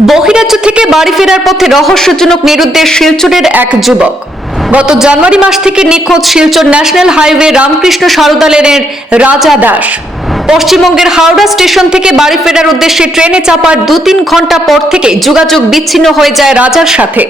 বহিরাজ্য থেকে বাড়ি ফেরার পথে রহস্যজনক নিরুদ্দেশ শিলচরের এক যুবক। গত জানুয়ারি মাস থেকে নিখোঁজ শিলচর ন্যাশনাল হাইওয়ে রামকৃষ্ণ সারদা লেনের রাজা দাস। পশ্চিমবঙ্গের হাওড়া স্টেশন থেকে বাড়ি ফেরার উদ্দেশ্যে ট্রেনে চাপার দু তিন ঘণ্টা পর থেকে যোগাযোগ বিচ্ছিন্ন হয়ে যায় রাজার সাথে।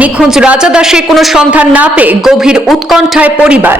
নিখোঁজ রাজা দাসের কোনো সন্ধান না পেয়ে গভীর উৎকণ্ঠায় পরিবার।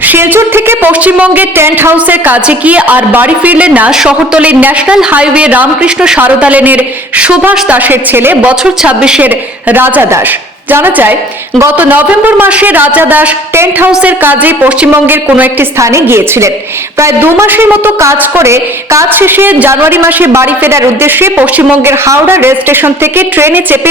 শিলচর থেকে পশ্চিমবঙ্গের টেন্ট হাউসের কাজে গিয়ে আর বাড়ি ফিরলেন না শহরতলির ন্যাশনাল হাইওয়ে রামকৃষ্ণ সারদালেনের সুভাষ দাসের ছেলে বছর ছাব্বিশের রাজা দাস। জানা যায়, গত নভেম্বর মাসে রাজা দাস টেন্ট হাউসের কাজে পশ্চিমবঙ্গের কোনো একটি স্থানে গিয়েছিলেন। প্রায় দু মাসের মতো কাজ করে কাজ শেষে জানুয়ারি মাসে বাড়ি ফেরার উদ্দেশ্যে পশ্চিমবঙ্গের হাওড়া রেল স্টেশন থেকে ট্রেনে চেপে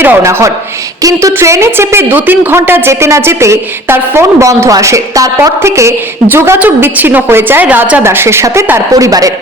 রওনা হন। কিন্তু ট্রেনে চেপে দু তিন ঘণ্টা যেতে না যেতে তার ফোন বন্ধ আসে। তারপর থেকে যোগাযোগ বিচ্ছিন্ন হয়ে যায় রাজা দাসের সাথে তার পরিবারের।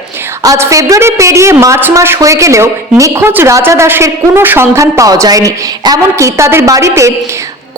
আজ ফেব্রুয়ারি পেরিয়ে মার্চ মাস হয়ে গেলেও নিখোঁজ রাজা দাসের কোনো সন্ধান পাওয়া যায়নি। এমনকি তাদের বাড়িতে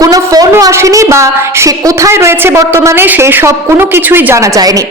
কোনো ফোনও আসেনি বা সে কোথায় রয়েছে বর্তমানে সেই সব কোনো কিছুই জানা যায়নি।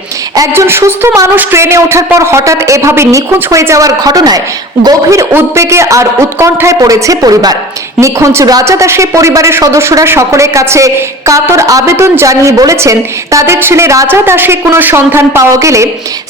একজন সুস্থ মানুষ ট্রেনে ওঠার পর হঠাৎ এভাবে নিখোঁজ হয়ে যাওয়ার ঘটনায় গভীর উদ্বেগে আর উৎকণ্ঠায় পড়েছে পরিবার। নিখোঁজ রাজা দাসের পরিবারের সদস্যরা সকলের কাছে কাতর আবেদন জানিয়ে বলেছেন, তাদের ছেলে রাজা দাসের কোনো সন্ধান পাওয়া গেলে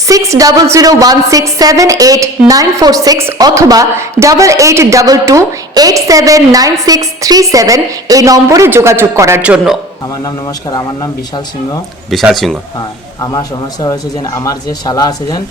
six double zero one six seven eight nine four six অথবা double eight double two eight seven nine six three seven এই নম্বরে যোগাযোগ করার জন্য। আমার নাম নমস্কার আমার নাম বিশাল সিংহ। বিশাল সিংহ। হ্যাঁ আমার সমস্যা হয়েছে যে আমার যে শালা আছে যেন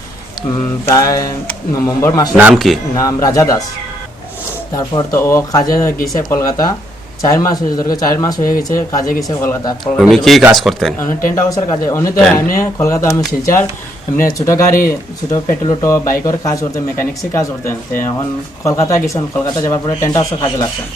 প্রায় নভেম্বর মাসে নাম কি? নাম রাজা দাস। তারপর তো ও কাজে গেছে কলকাতা। চার মাস হয়েছে ধরে চার মাস হয়ে গেছে কাজে গেছে কলকাতা। কলকাতা তুমি কি কাজ করতেন? আমি টেন্ট হাউসের কাজে অন্য তো Tent? কলকাতা আমি শিলচার এমনি ছোট গাড়ি ছোট পেট্রোল অটো বাইকের কাজ করতেন মেকানিক্সের কাজ করতেন। এখন কলকাতা গেছেন কলকাতা যাবার পরে টেন্ট হাউসের কাজে লাগছেন।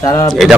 তারা এটা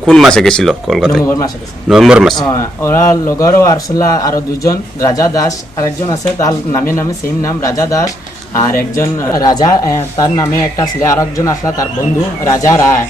কোন- মাসে গেছিল কলকাতায়? নভেম্বর মাসে গেছেন নভেম্বর মাসে। হ্যাঁ, ওরা লগরও আরসুল্লাহ আরও দুজন রাজা দাস আরেকজন আছে তার নামে নামে সেম নাম রাজা দাস আর একজন রাজা তার নামে একটা আসলে আর একজন আসলা তার বন্ধু রাজা রায়।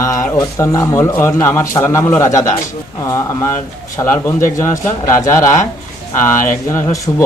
আর ওর তার নাম হল ওর আমার শালার নাম হলো রাজা দাস। আমার শালার বন্ধু একজন আসলো রাজা রায় আর একজন আসলো শুভ।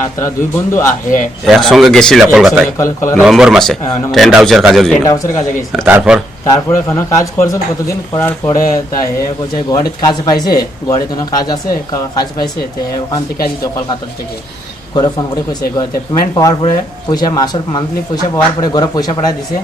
আর তারা দুই বন্ধু আর হে। একসঙ্গে গেছিল কলকাতায়? নভেম্বর মাসে? টেন্ট হাউসের জন্য? টেন্ট হাউসের কাজে গেছিল। তারপর? তারপরে ওখানে কাজ করছেন কতদিন করার পরে তা হে কইছে কাজ পাইছে? কোনো কাজ আছে? কাজ পাইছে? তো ওখান থেকে তো কলকাতা থেকে। করে ফোন করে কইছে পেমেন্ট পাওয়ার পরে পয়সা মাসের মান্থলি পয়সা পাওয়ার পরে ঘরে পয়সা পাঠাই দিছে।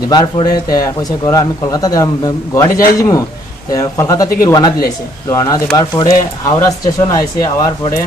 দিবার পরে কইছে ঘরে আমি কলকাতা গুয়াহাটি যাই যাব কলকাতা থেকে রওনা দিলেছে রওনা দেবার পরে হাওড়া স্টেশন আইছে আওয়ার পরে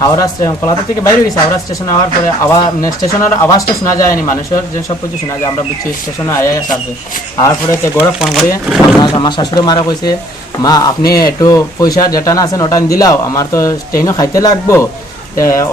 হাওড়া কলকাতা থেকে বাইরে গেছে হাওড়া স্টেশন আওয়ার পরে আবার স্টেশনের আওয়াজটা শোনা যায়নি মানুষের যে সব কিছু শোনা যায়, আমরা বুঝছি স্টেশনে আয়া আসবে আর পরে তে গড়ে ফোন করে আমার- শাশুড়ি মারা কইছে মা, আপনি একটু পয়সা যেটা না আছেন ওটা দিলাও আমার তো ট্রেনও খাইতে লাগবো।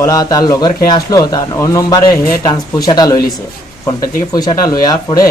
ওলা তার লগর খেয়ে আসলো তার ওর নম্বরে হে ট্রান্স পয়সাটা লই লিছে। ফোনপে থেকে পয়সাটা লইয়া পরে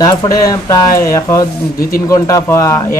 তারপরে প্রায় এখন দুই তিন ঘণ্টা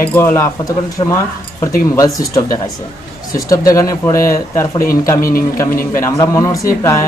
এক গলা কত ঘণ্টার সময় পর থেকে মোবাইল সুইচ অফ দেখাইছে। সুইচ অফ দেখানোর পরে তারপরে ইনকামিং ইনকামিং ইনকামিং আমরা মনে করছি প্রায়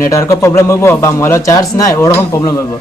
নেটওয়ার্কের প্রবলেম হইব বা মোবাইলের চার্জ নাই, ওরকম প্রবলেম হইব।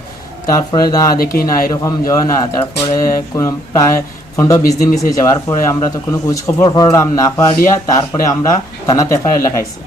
তারপরে না দেখি না, এরকম যাওয়া না। তারপরে কোনো প্রায় পনেরো বিশ দিন গেছে, যাওয়ার পরে আমরা তো কোনো খোঁজ খবর করলাম না পারিয়া তারপরে আমরা থানাতে এফআইআর লেখাইছি।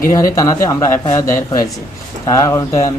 গিরিহারি থানাতে আমরা এফআইআর দায়ের করাইছি। তারা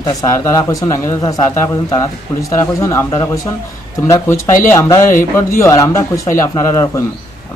তা স্যার তারা কইসন আগে স্যার তারা কইসন তারা পুলিশ তারা কইসন আমরা কইসন তোমরা খোঁজ পাইলে আমরা রিপোর্ট দিও আর আমরা খোঁজ পাইলে আপনারা আর কইম।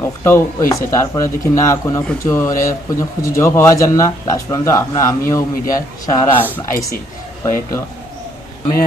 ওটাও হয়েছে তারপরে দেখি না, কোনো কিছু কোনো কিছু জব পাওয়া যান না। লাস্ট পর্যন্ত আপনার আমিও মিডিয়ার সাহারা আইছি। হয়তো আমি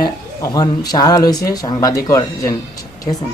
এখন সাহারা লইছে সাংবাদিকর যেন, ঠিক আছে?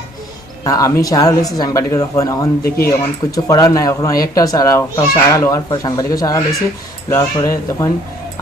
আমি সাহারা লইছি, সাংবাদিকের এখন এখন দেখি, এখন কিছু করার নাই, এখন একটা সারা, একটা সাহারা লওয়ার পর, সাংবাদিকের সাহারা লইছি। লওয়ার পরে তখন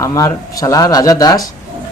আমার শালা রাজা দাস,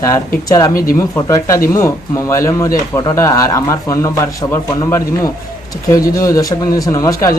তার পিকচার আমি দিমু ফটো একটা দিমু মোবাইলের মধ্যে ফটোটা আর আমার ফোন নম্বর সবার ফোন নম্বর দিমু। কেউ যদি দর্শক বন্ধু নমস্কার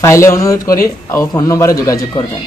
ফাইলে অনুরোধ করি, ও ফোন নম্বরে যোগাযোগ করবেন।